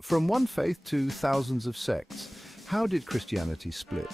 From one faith to thousands of sects, how did Christianity split?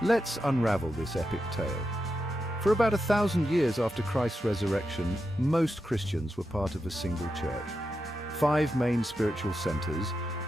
Let's unravel this epic tale. For about a thousand years after Christ's resurrection, most Christians were part of a single church. Five main spiritual centers,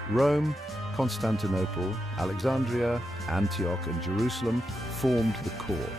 Rome, Constantinople, Alexandria, Antioch and Jerusalem, formed the core.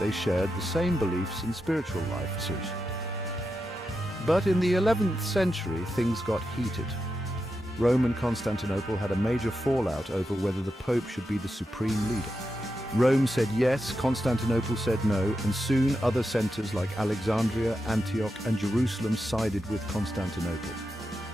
They shared the same beliefs and spiritual life too. But in the 11th century, things got heated. Rome and Constantinople had a major fallout over whether the Pope should be the supreme leader. Rome said yes, Constantinople said no, and soon other centers like Alexandria, Antioch and Jerusalem sided with Constantinople.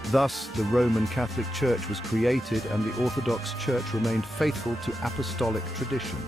Thus, the Roman Catholic Church was created and the Orthodox Church remained faithful to apostolic tradition.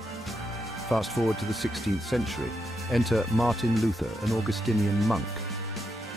Fast forward to the 16th century. Enter Martin Luther, an Augustinian monk.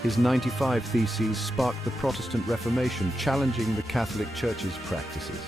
His 95 Theses sparked the Protestant Reformation, challenging the Catholic Church's practices.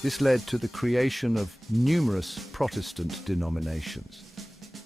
This led to the creation of numerous Protestant denominations.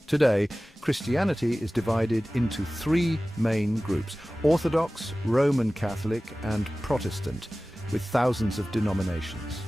Today, Christianity is divided into three main groups, Orthodox, Roman Catholic and Protestant, with thousands of denominations.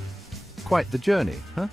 Quite the journey, huh?